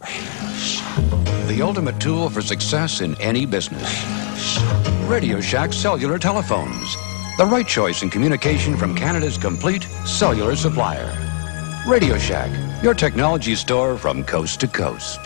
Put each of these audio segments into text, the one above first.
The ultimate tool for success in any business. Radio Shack cellular telephones. The right choice in communication from Canada's complete cellular supplier. Radio Shack, your technology store from coast to coast.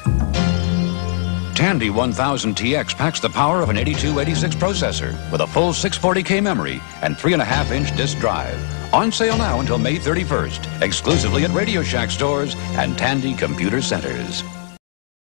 Tandy 1000TX packs the power of an 8286 processor with a full 640K memory and 3.5-inch disk drive. On sale now until May 31st, exclusively at Radio Shack stores and Tandy Computer Centers.